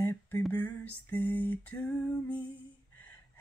Happy birthday to me.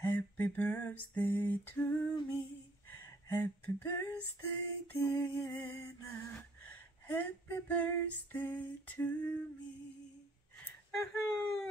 Happy birthday to me. Happy birthday, dear Jelena. Happy birthday to me.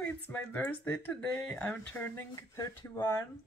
It's my birthday today. I'm turning 31.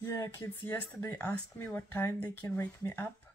Yeah, kids yesterday asked me what time they can wake me up.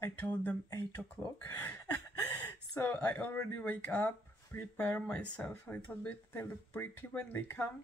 I told them 8 o'clock. so I already wake up, prepare myself a little bit. They look pretty when they come.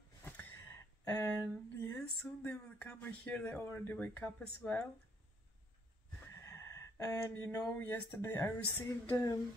And yeah, soon they will come. I hear they already wake up as well. And you know, yesterday I received um,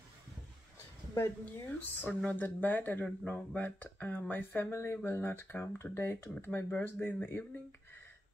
bad news, or not that bad, I don't know, but uh, my family will not come today to meet my birthday in the evening.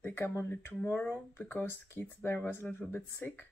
They come only tomorrow because the kids there was a little bit sick.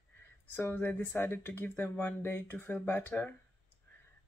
So they decided to give them one day to feel better.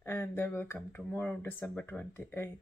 And they will come tomorrow, December 28th.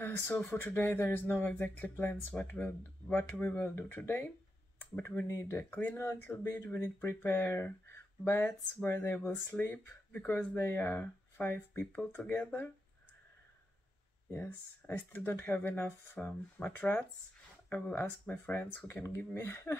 Uh, so for today there is no exactly plans what will what we will do today. But we need to clean a little bit. We need prepare beds where they will sleep because they are five people together. Yes i still don't have enough um, i will ask my friends who can give me.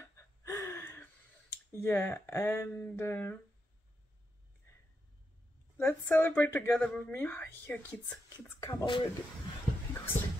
Yeah and uh, let's celebrate together with me ah, here kids kids come already go sleep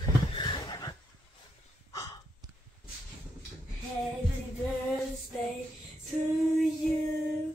Happy birthday to you.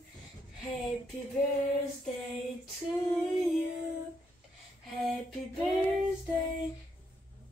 Happy birthday to you. Happy birthday,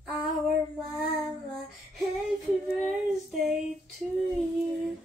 our mama. Happy birthday to you.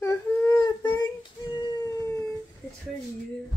thank you It's for you.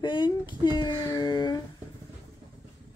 Thank you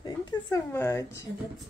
thank you so much And that's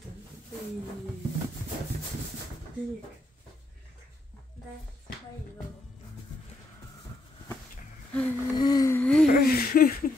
the. That's my.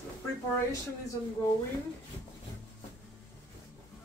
So preparation is ongoing.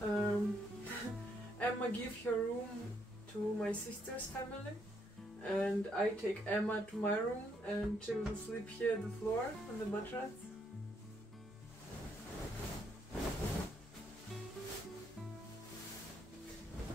Um, Emma give her room to my sister's family, and I take Emma to my room, and she will sleep here on the floor on the mattress.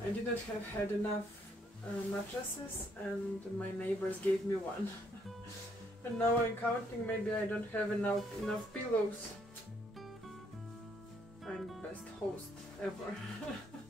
I did not have had enough uh, mattresses, and my neighbors gave me one. And now I'm counting, maybe I don't have enough enough pillows. I'm the best host ever.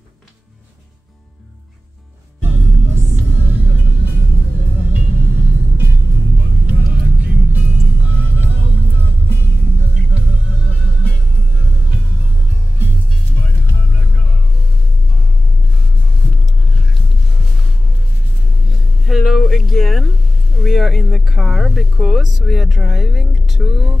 again. We are in the car because we are driving to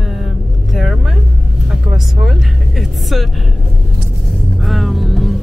um, Terme, Aquasol. It's uh, um,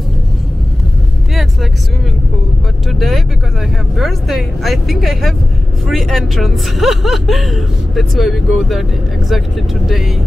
yeah, it's like swimming pool. But today, because I have birthday, I think I have free entrance. That's why we go there exactly today.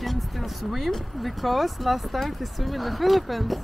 Can still swim because last time he swam in the Philippines.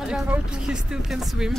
I hope he still can swim.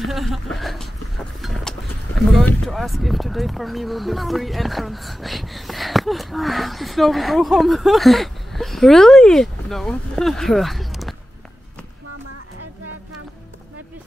I'm going to ask if today for me will be free entrance. so we go home. Really? no. Mama, tam najpierw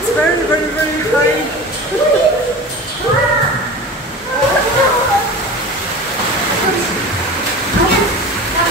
It's very, very, very high.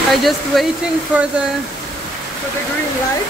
I'm just waiting for the for the green light.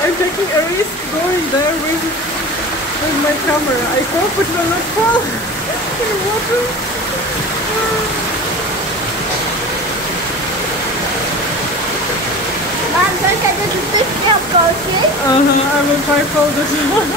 I'm taking a risk going there with with my camera. I hope it will not fall in water. Mom, look get this big field coaches. Uh-huh, I will try fall this one.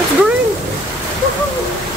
it's green!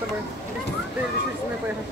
тобой. Ты решишь со мной поехать.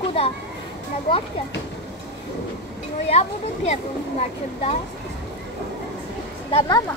Куда? На горке? Ну, я буду первым, значит, да? Да, мама?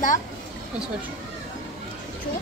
Да? Если хочешь. Хочу.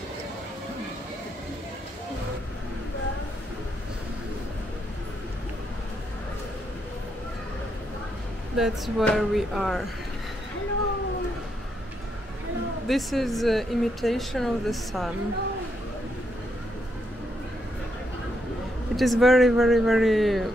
That's where we are. This is uh, imitation of the sun. It is very, very, very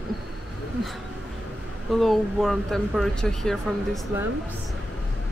low warm temperature here from these lamps,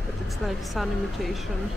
but it's like sun imitation.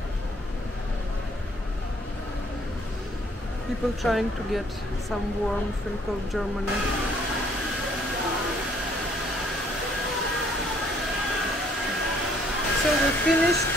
People trying to get some warmth in cold Germany. So we finished.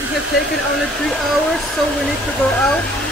We have taken only three hours, so we need to go out.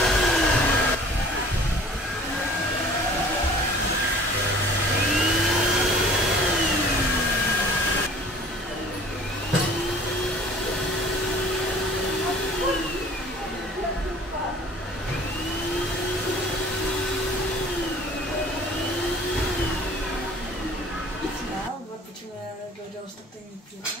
Что ты не пила.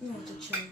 Ну, это чай.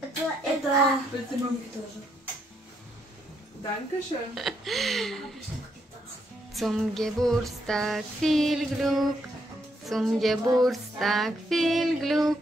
Это, Это для мамки тоже. Dankeschön. Zum Geburtstag viel Glück, zum Geburtstag viel Glück,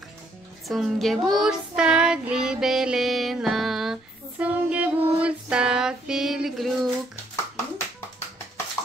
zum Geburtstag, liebe Lena, zum Geburtstag viel Glück.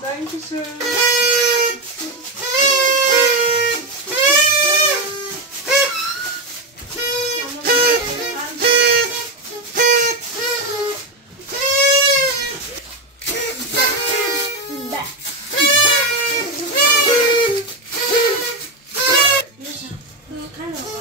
Dankeschön.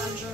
Orange.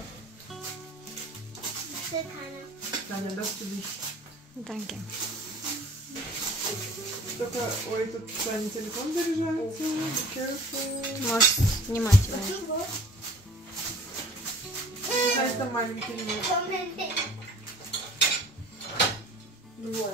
Ich will keine. Даня, даст тебе. Danke. Только, ой, тут Таня телефон заряжается. Be careful. Можешь снимать его. Там маленький немного. Двое.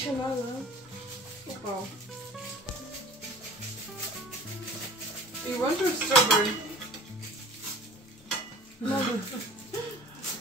chamada. You want to stubborn? Nada.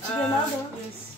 uh, nada? Ah, yes.